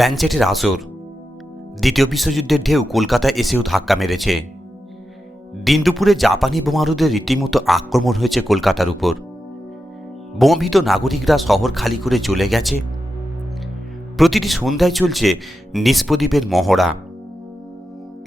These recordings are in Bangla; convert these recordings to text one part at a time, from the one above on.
প্ল্যানচেটের আসর। দ্বিতীয় বিশ্বযুদ্ধের ঢেউ কলকাতায় এসেও ধাক্কা মেরেছে। দিন দুপুরে জাপানি বোমারুদের রীতিমতো আক্রমণ হয়েছে কলকাতার উপর। বোমভীত নাগরিকরা শহর খালি করে চলে গেছে। প্রতিটি সন্ধ্যায় চলছে নিষ্পদীপের মহড়া।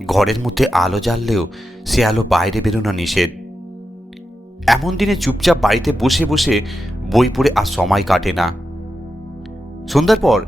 ঘরের মধ্যে আলো জ্বাললেও সে আলো বাইরে বেরোনো নিষেধ। এমন দিনে চুপচাপ বাড়িতে বসে বসে বই পড়ে আর সময় কাটে না। সন্ধ্যার পর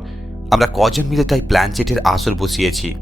আমরা কজন মিলে তাই প্ল্যানচেটের আসর বসিয়েছি?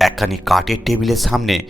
একখানি কাঠের টেবিলের সামনে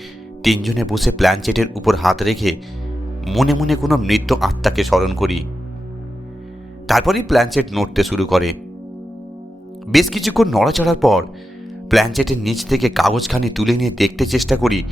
তিনজনে বসে প্ল্যানচেটের উপর হাত রেখে মনে মনে কোনো মৃত্যু আত্মাকে স্মরণ করি। তারপরেই প্ল্যানচেট নড়তে শুরু করে। বেশ কিছুক্ষণ নড়াচড়ার পর প্ল্যানচেটের নিচ থেকে কাগজখানি তুলে নিয়ে দেখতে চেষ্টা করি,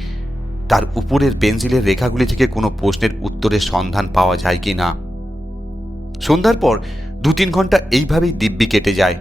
তার উপরের পেন্সিলের রেখাগুলি থেকে কোনো প্রশ্নের উত্তরের সন্ধান পাওয়া যায় কি না সন্ধ্যার পর দু তিন ঘণ্টা এইভাবেই দিব্যি কেটে যায়।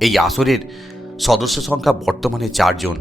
এই আসরের সদস্য সংখ্যা বর্তমানে চারজন।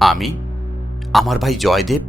আমি, আমার ভাই জয়দেব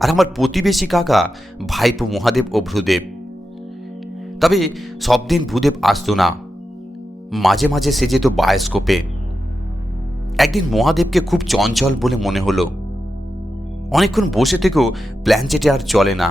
আর আমার প্রতিবেশী কাকা, ভাইপো মহাদেব ও ভ্রুদেব। তবে সব দিন ভূদেব আসতো না। মাঝে মাঝে সে যেত বায়োস্কোপে। একদিন মহাদেবকে খুব চঞ্চল বলে মনে হলো। অনেকক্ষণ বসে থেকেও প্ল্যানচেটে আর চলে না।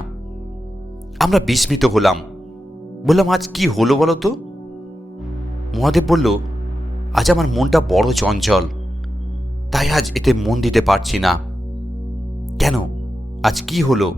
আমরা বিস্মিত হলাম। বললাম, আজ কি হলো বলো তো? মহাদেব বলল আজ আমার মনটা বড় চঞ্চল। তাই আজ এতে মন দিতে পারছি না। কেন? আজ কি হলো?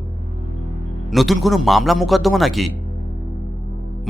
নতুন কোনো মামলা মোকদ্দমা নাকি?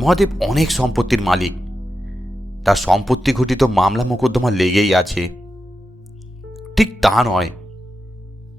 মহাদেব অনেক সম্পত্তির মালিক। তার সম্পত্তি ঘটিত মামলা মোকদ্দমা লেগেই আছে। ঠিক তা নয়।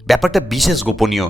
ব্যাপারটা বিশেষ গোপনীয়।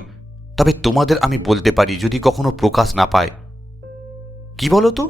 তবে তোমাদের আমি বলতে পারি যদি কখনো প্রকাশ না পায়। কি বলো তো?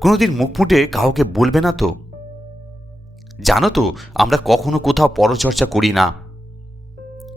কোনোদিন মুখ ফুটে কাউকে বলবে না তো? জানো তো, আমরা কখনো কোথাও পরচর্চা করি না।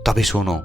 তবে শোনো,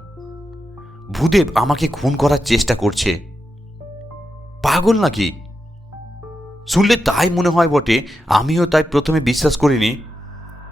ভূদেব আমাকে খুন করার চেষ্টা করছে। পাগল নাকি? শুনলে তাই মনে হয় বটে, আমিও তাই প্রথমে বিশ্বাস করিনি,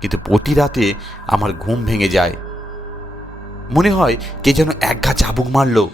কিন্তু প্রতি রাতে আমার ঘুম ভেঙে যায়। মনে হয় কে যেন একঘা চাবুক মারল।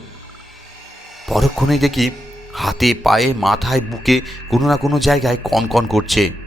পরক্ষণে দেখি হাতে, পায়ে, মাথায়, বুকে কোনো না কোনো জায়গায় কনকন করছে।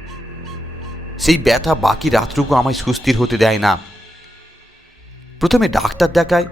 সেই ব্যথা বাকি রাতটুকু আমায় সুস্থির হতে দেয় না। প্রথমে ডাক্তার দেখায়,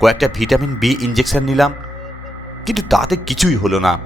কয়েকটা ভিটামিন বি ইঞ্জেকশন নিলাম, কিন্তু তাতে কিছুই হলো না।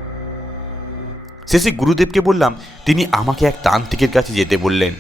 শেষে গুরুদেবকে বললাম, তিনি আমাকে এক তান্ত্রিকের কাছে যেতে বললেন।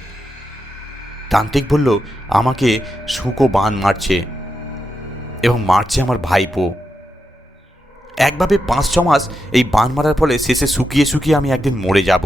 তান্ত্রিক বলল, আমাকে শুকো বান মারছে এবং মারছে আমার ভাইপো। একভাবে পাঁচ ছ মাস এই বান মারার ফলে শেষে শুকিয়ে শুকিয়ে আমি একদিন মরে যাব।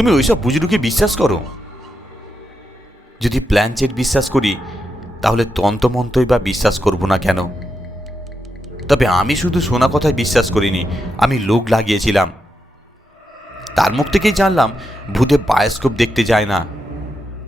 তুমি ওইসব বুজরুকে বিশ্বাস করো? যদি প্ল্যানচেট বিশ্বাস করি, তাহলে তন্ত্রমন্ত্রই বা বিশ্বাস করব না কেন? তবে আমি শুধু শোনা কথায় বিশ্বাস করিনি, আমি লোক লাগিয়েছিলাম। তার মুখ থেকেই জানলাম, ভূতে বায়োস্কোপ দেখতে যায় না।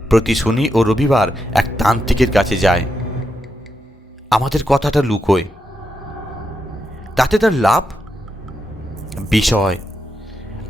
প্রতি শনি ও রবিবার এক তান্ত্রিকের কাছে যায়। আমাদের কথাটা লুকোয়। তাতে তার লাভ? বিষয়।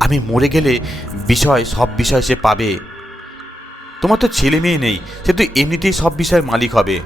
আমি মরে গেলে বিষয়, সব বিষয় সে পাবে। তোমার তো ছেলে মেয়ে নেই, সে তো এমনিতেই সব বিষয়ের মালিক হবে।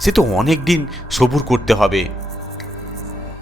সে তো অনেক দিন সবুর করতে হবে।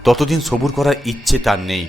ততদিন সবুর করার ইচ্ছে তার নেই।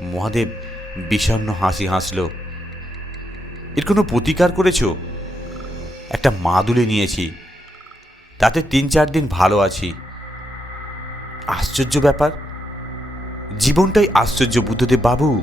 মহাদেব বিষণ্ণ হাসি হাসল। এর কোনো প্রতিকার করেছ? একটা মাদুলে নিয়েছি। তাতে তিন চার দিন ভালো আছি। আশ্চর্য ব্যাপার জীবনটাই আশ্চর্য বুদ্ধদেব বাবু।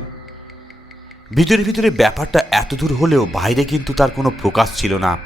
ভিতরে ভিতরে ব্যাপারটা এত দূর হলেও বাইরে কিন্তু তার কোনো প্রকাশ ছিল না।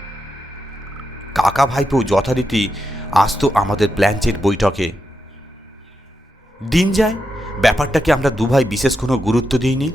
কাকা ভাইপো যথারীতি আসতো আমাদের প্ল্যানচেট বৈঠকে। দিন যায়, ব্যাপারটাকে আমরা দুভাই বিশেষ কোনো গুরুত্ব দিইনি।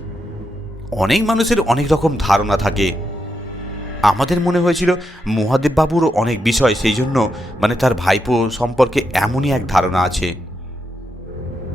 অনেক মানুষের অনেক রকম ধারণা থাকে। আমাদের মনে হয়েছিল মহাদেব বাবুরও অনেক বিষয়, সেই জন্য মানে তার ভাইপো সম্পর্কে এমনই এক ধারণা আছে।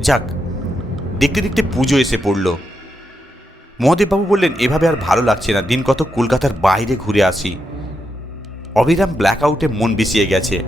যাক দেখতে দেখতে পুজো এসে পড়ল। মহাদেববাবু বললেন, এভাবে আর ভালো লাগছে না। দিন কত কলকাতার বাইরে ঘুরে আসি। অবিরাম ব্ল্যাক আউটে মন বিছিয়ে গেছে।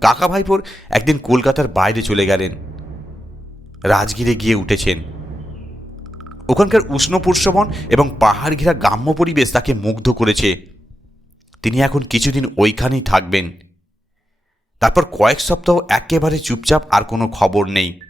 কাকা ভাইপোর একদিন কলকাতার বাইরে চলে গেলেন। রাজগিরে গিয়ে উঠেছেন। ওখানকার উষ্ণ প্রশ্রবণ এবং পাহাড় ঘেরা গ্রাম্য পরিবেশ তাকে মুগ্ধ করেছে। তিনি এখন কিছুদিন ওইখানেই থাকবেন। তারপর কয়েক সপ্তাহ একেবারে চুপচাপ আর কোনো খবর নেই।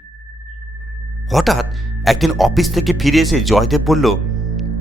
হঠাৎ একদিন অফিস থেকে ফিরে এসে জয়দেব বলল,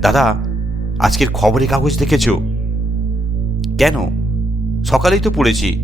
দাদা, আজকের খবরে কাগজ দেখেছ? কেন? সকালেই তো পড়েছি।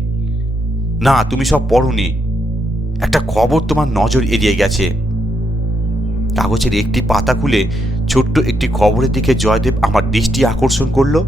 না, তুমি সব পড়নি। একটা খবর তোমার নজর এড়িয়ে গেছে। কাগজের একটি পাতা খুলে ছোট্ট একটি খবরের দিকে জয়দেব আমার দৃষ্টি আকর্ষণ করল।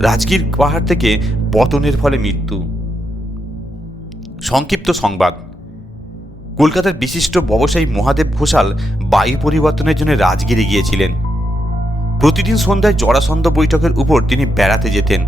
রাজগীর পাহাড় থেকে পতনের ফলে মৃত্যু। সংক্ষিপ্ত সংবাদ। কলকাতার বিশিষ্ট ব্যবসায়ী মহাদেব ঘোষাল বায়ু পরিবর্তনের জন্য রাজগিরে গিয়েছিলেন। প্রতিদিন সন্ধ্যায় জরাসন্ধ বৈঠকের উপর তিনি বেড়াতে যেতেন।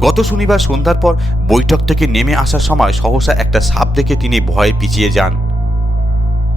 গত শনিবার সন্ধ্যার পর বৈঠক থেকে নেমে আসার সময় সহসা একটা সাপ দেখে তিনি ভয়ে পিছিয়ে যান।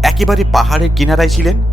একেবারে পাহাড়ের কিনারায় ছিলেন।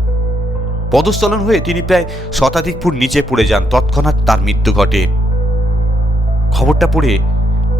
পদস্থলন হয়ে তিনি প্রায় শতাধিক ফুট নিচে পড়ে যান। তৎক্ষণাৎ তার মৃত্যু ঘটে। খবরটা পড়ে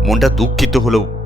মনটা দুঃখিত হলো।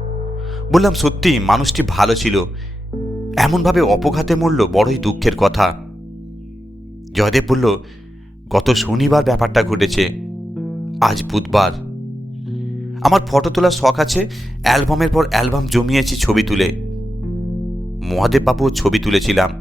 বললাম, সত্যি, মানুষটি ভালো ছিল। এমনভাবে অপঘাতে মরল বড়ই দুঃখের কথা। জয়দেব বলল, গত শনিবার ব্যাপারটা ঘটেছে। আজ বুধবার। আমার ফটো তোলার শখ আছে, অ্যালবামের পর অ্যালবাম জমিয়েছি ছবি তুলে। মহাদেব বাবুও ছবি তুলেছিলাম।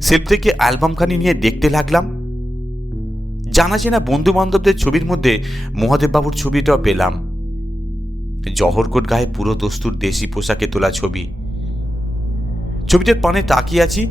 সেলফ থেকে অ্যালবামখানি নিয়ে দেখতে লাগলাম। জানা চেনা বন্ধু বান্ধবদের ছবির মধ্যে মহাদেব বাবুর ছবিটাও পেলাম। জহরকোট গায়ে পুরো দস্তুর দেশি পোশাকে তোলা ছবি। ছবিটার পানে তাকিয়ে আছি,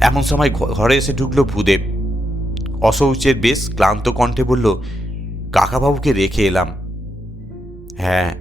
এমন সময় ঘরে এসে ঢুকলো ভূদেব। অশৌচের বেশ ক্লান্ত কণ্ঠে বলল, কাকাবাবুকে রেখে এলাম। হ্যাঁ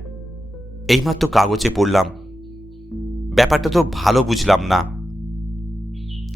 এইমাত্র কাগজে পড়লাম। ব্যাপারটা তো ভালো বুঝলাম না।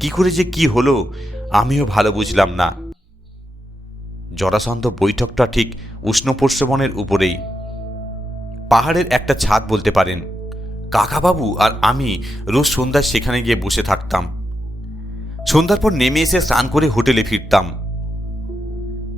কি করে যে কি হলো, আমিও ভালো বুঝলাম না। জরাসন্ধ বৈঠকটা ঠিক উষ্ণ উপরেই। পাহাড়ের একটা ছাদ বলতে পারেন। কাকাবাবু আর আমি রোজ সন্ধ্যায় সেখানে গিয়ে বসে থাকতাম। সন্ধ্যার পর নেমে এসে স্নান করে হোটেলে ফিরতাম।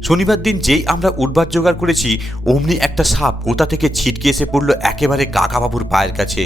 শনিবার দিন যেই আমরা উঠবার জোগাড় করেছি, অমনি একটা সাপ কোথা থেকে ছিটকে এসে পড়ল একেবারে কাকাবাবুর পায়ের কাছে।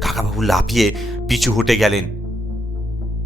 কাকাবাবু লাফিয়ে পিছু হটে গেলেন।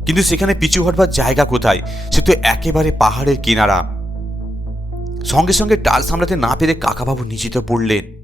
কিন্তু সেখানে পিছু হটবার জায়গা কোথায়? সে তো একেবারে পাহাড়ের কিনারা। সঙ্গে সঙ্গে টাল সামলাতে না পেরে কাকাবাবু নিচিত পড়লেন।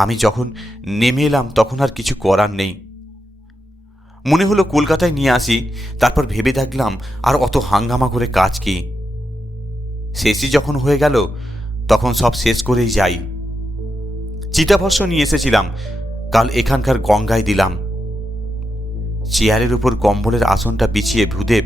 আমি যখন নেমে এলাম, তখন আর কিছু করার নেই। মনে হলো কলকাতায় নিয়ে আসি, তারপর ভেবে দেখলাম, আর অত হাঙ্গামা করে কাজ কি? শেষই যখন হয়ে গেল, তখন সব শেষ করেই যাই। চিতাভস্য নিয়ে এসেছিলাম, কাল এখানকার গঙ্গায় দিলাম। চেয়ারের উপর কম্বলের আসনটা বিছিয়ে ভূদেব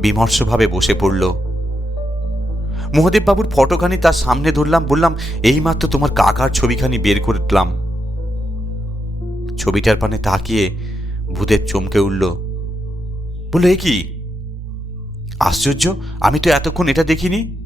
বিমর্ষভাবে বসে পড়ল। মহাদেব বাবুর ফটোখানি তার সামনে ধরলাম, বললাম, এইমাত্র তোমার কাকার ছবিখানি বের করে দিলাম। ছবিটার পানে তাকিয়ে ভূতের চমকে উঠল। বলল, এ কি? আশ্চর্য, আমি তো এতক্ষণ এটা দেখিনি?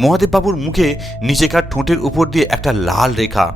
মহাদেব বাবুর মুখে নিচেকার ঠোঁটের উপর দিয়ে একটা লাল রেখা।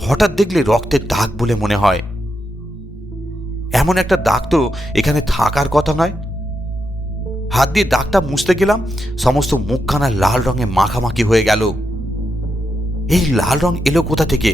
হঠাৎ দেখলে রক্তের দাগ বলে মনে হয়। এমন একটা দাগ তো এখানে থাকার কথা নয়। হাত দিয়ে দাগটা মুছতে গেলাম, সমস্ত মুখখানা লাল রঙে মাখামাখি হয়ে গেল। এই লাল রং এলো কোথা থেকে?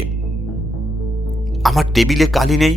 আমার টেবিলে কালি নেই।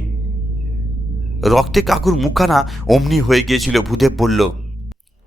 রক্তে কাকুর মুখখানা অমনি হয়ে গিয়েছিল, ভূদেব বলল,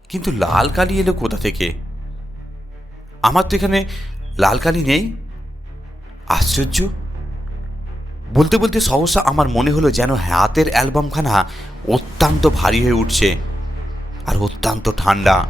কিন্তু লাল কালি এলো কোথা থেকে? আমার তো এখানে লাল কালি নেই। আশ্চর্য। বলতে বলতে সহসা আমার মনে হলো যেন হাতের অ্যালবামখানা অত্যন্ত ভারী হয়ে উঠছে। আর অত্যন্ত ঠান্ডা।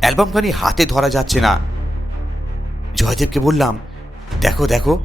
অ্যালবামখানি হাতে ধরা যাচ্ছে না। জয়দেবকে বললাম, দেখো দেখো,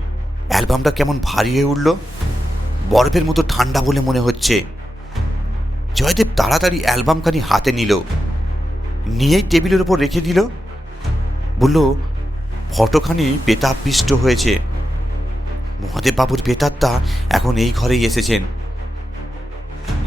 অ্যালবামটা কেমন ভারী হয়ে উঠল। বরফের মতো ঠান্ডা বলে মনে হচ্ছে। জয়দেব তাড়াতাড়ি অ্যালবামখানি হাতে নিল। নিয়েই টেবিলের ওপর রেখে দিল। বলল, ফটোখানি পেতাপিষ্ট হয়েছে। মহাদেব বাবুর পেতাত্তা এখন এই ঘরেই এসেছেন।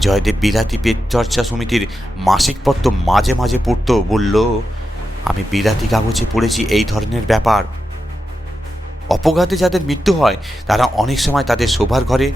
জয়দেব বিলাতি পেট চর্চা সমিতির মাসিক পত্র মাঝে মাঝে পড়তো, বলল, আমি বিলাতি কাগজে পড়েছি এই ধরনের ব্যাপার। অপঘাতে যাদের মৃত্যু হয়, তারা অনেক সময় তাদের শোভার ঘরে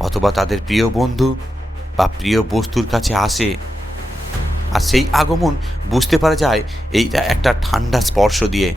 অথবা তাদের প্রিয় বন্ধু বা প্রিয় বস্তুর কাছে আসে। আর সেই আগমন বুঝতে পারা যায়, এইটা একটা ঠান্ডা স্পর্শ দিয়ে।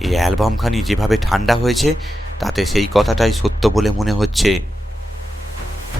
এই অ্যালবামখানি যেভাবে ঠান্ডা হয়েছে, তাতে সেই কথাটাই সত্য বলে মনে হচ্ছে।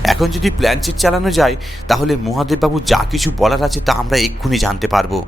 এখন যদি প্ল্যান প্ল্যানচেট চালানো যায়, তাহলে মহাদেববাবু যা কিছু বলার আছে তা আমরা এক্ষুনি জানতে পারব।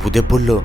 ভূদেব বলল,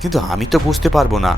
কিন্তু আমি তো বুঝতে পারব না।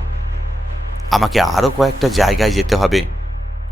আমাকে আরও কয়েকটা জায়গায় যেতে হবে।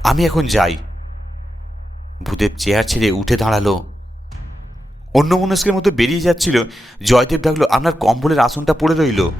আমি এখন যাই। ভূদেব চেয়ার ছেড়ে উঠে দাঁড়াল। অন্য মনস্কের মতো বেরিয়ে যাচ্ছিল। জয়দেব ডাকলো আপনার কম্বলের আসনটা পড়ে রইল।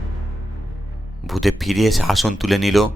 ভূদেব ফিরে এসে আসন তুলে নিল।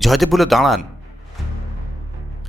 জয়দেব বলল, দাঁড়ান।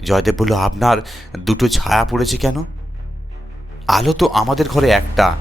জয়দেব বলল, আপনার দুটো ছায়া পড়েছে কেন? আলো তো আমাদের ঘরে একটা।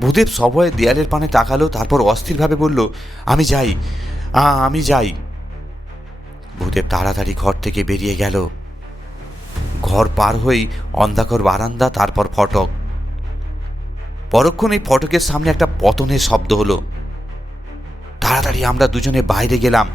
ভূদেব সভয়ে দেয়ালের পানে তাকালো, তারপর অস্থিরভাবে বলল, আমি যাই আমি যাই। ভূদেব তাড়াতাড়ি ঘর থেকে বেরিয়ে গেল। ঘর পার হয়েই অন্ধাকর বারান্দা, তারপর ফটক। পরক্ষণ এই ফটকের সামনে একটা পতনের শব্দ হলো। তাড়াতাড়ি, আমরা দুজনে বাইরে গেলাম।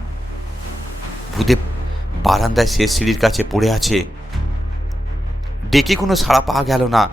ভূদেব বারান্দায় শেষ সিঁড়ির কাছে পড়ে আছে। ডেকে কোনো সাড়া পাওয়া গেল না।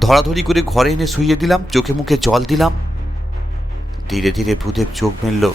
ধরাধরি করে ঘরে এনে শুইয়ে দিলাম, চোখে মুখে জল দিলাম। ধীরে ধীরে ভূদেব চোখ মেলল।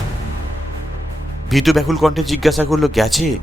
ভীতু ব্যাকুল কণ্ঠে জিজ্ঞাসা করল, গেছে?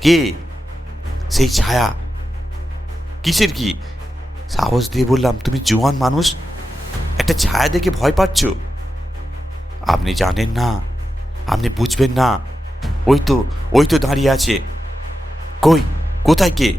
কে? সেই ছায়া। কিসের কি? সাহস দিয়ে বললাম, তুমি জোয়ান মানুষ। একটা ছায়া দেখে ভয় পাচ্ছ? আপনি জানেন না। আপনি বুঝবেন না। ওই তো ওই তো দাঁড়িয়ে আছে। কই? কোথায় কে?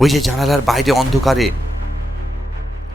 ওই যে জানালার বাইরে অন্ধকারে।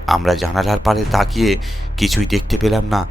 আমরা জানালার পারে তাকিয়ে কিছুই দেখতে পেলাম না।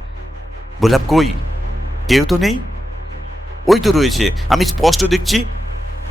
বললাম, কই? কেউ তো নেই? ওই তো রয়েছে। আমি স্পষ্ট দেখছি।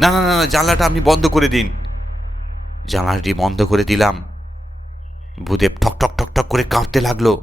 না না না না, জানলাটা আপনি বন্ধ করে দিন। জানালাটি বন্ধ করে দিলাম। ভূদেব ঠক ঠক ঠক ঠক করে কাঁপতে লাগল।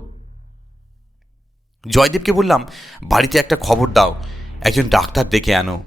জয়দেবকে বললাম, বাড়িতে একটা খবর দাও। একজন ডাক্তার ডেকে আনো।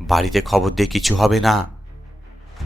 বাড়িতে খবর দিয়ে কিছু হবে না।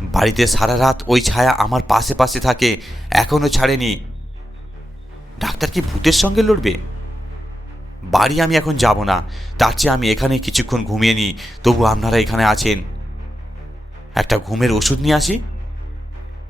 বাড়িতে সারা রাত ওই ছায়া আমার পাশে পাশে থাকে, এখনও ছাড়েনি। ডাক্তার কি ভূতের সঙ্গে লড়বে? বাড়ি আমি এখন যাব না, তার চেয়ে আমি এখানে কিছুক্ষণ ঘুমিয়ে নিই, তবু আপনারা এখানে আছেন। একটা ঘুমের ওষুধ নিয়ে আসি?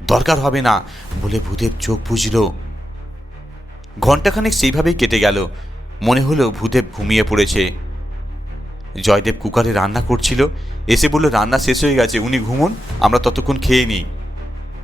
দরকার হবে না, বলে ভূদেব চোখ বুঝল ঘণ্টাখানেক সেইভাবেই কেটে গেল, মনে হলো ভূদেব ঘুমিয়ে পড়েছে। জয়দেব কুকারে রান্না করছিল। এসে বলল, রান্না শেষ হয়ে গেছে, উনি ঘুমুন, আমরা ততক্ষণ খেয়ে নিই।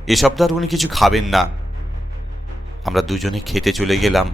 এসব তো আর উনি কিছু খাবেন না। আমরা দুজনে খেতে চলে গেলাম।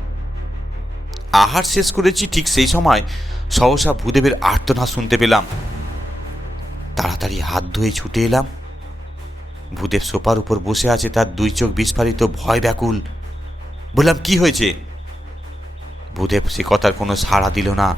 আহার শেষ করেছি ঠিক সেই সময় সহসা ভূদেবের আর্তনা শুনতে পেলাম। তাড়াতাড়ি হাত ধুয়ে ছুটে এলাম। ভূদেব সোফার উপর বসে আছে, তার দুই চোখ বিস্ফারিত, ভয় ব্যাকুল। বললাম, কি হয়েছে? ভূদেব সে কথার কোনো সাড়া দিল না।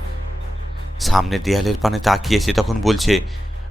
সামনে দেয়ালের পানে তাকিয়ে সে তখন বলছে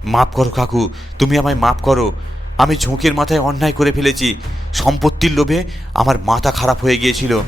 মাফ করো কাকু, তুমি আমায় মাফ করো। আমি ঝোঁকের মাথায় অন্যায় করে ফেলেছি। সম্পত্তির লোভে আমার মাথা খারাপ হয়ে গিয়েছিল।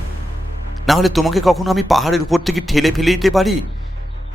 না হলে তোমাকে কখনো আমি পাহাড়ের উপর থেকে ঠেলে ফেলে দিতে পারি?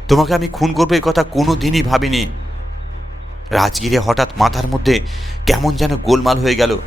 তোমাকে আমি খুন করব এ কথা কোনো দিনই ভাবিনি। রাজগিরে হঠাৎ মাথার মধ্যে কেমন যেন গোলমাল হয়ে গেল।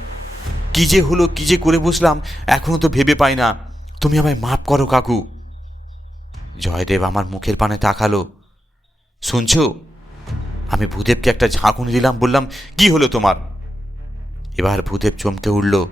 কি যে হলো, কি যে করে বসলাম এখনও তো ভেবে পাই না। তুমি আমায় মাফ করো কাকু। জয়দেব আমার মুখের পানে তাকালো। শুনছো? আমি ভূদেবকে একটা ঝাঁকুনি দিলাম, বললাম, কি হলো তোমার? এবার ভূদেব চমকে উঠল।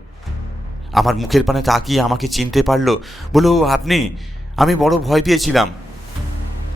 আমার মুখের পানে তাকিয়ে আমাকে চিনতে পারল। বলো আপনি, আমি বড় ভয় পেয়েছিলাম।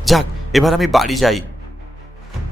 যাক, এবার আমি বাড়ি যাই।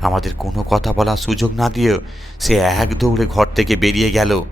আমাদের কোনো কথা বলার সুযোগ না দিয়েও সে এক দৌড়ে ঘর থেকে বেরিয়ে গেল।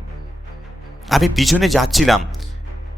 আমি পিছনে যাচ্ছিলাম।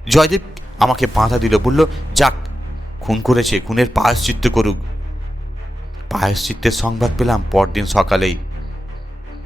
জয়দেব আমাকে বাঁধা দিল, বলল, যাক, খুন করেছে, খুনের পায়শ্চিত্ত করুক। পায়শ্চিত্তের সংবাদ পেলাম পরদিন সকালেই।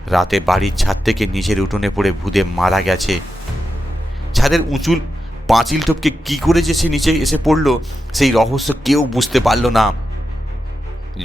রাতে বাড়ির ছাদ থেকে নিচের উঠোনে পড়ে ভুদে মারা গেছে। ছাদের উঁচুল পাঁচিল টপকে কী করে যে সে নিচে এসে পড়ল, সেই রহস্য কেউ বুঝতে পারল না।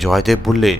জয়দেব বললে,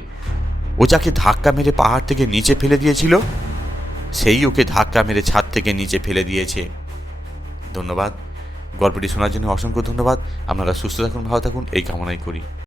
ও যাকে ধাক্কা মেরে পাহাড় থেকে নিচে ফেলে দিয়েছিল, সেই ওকে ধাক্কা মেরে ছাদ থেকে নিচে ফেলে দিয়েছে। ধন্যবাদ। গল্পটি শোনার জন্য অসংখ্য ধন্যবাদ। আপনারা সুস্থ থাকুন, ভালো থাকুন, এই কামনাই করি।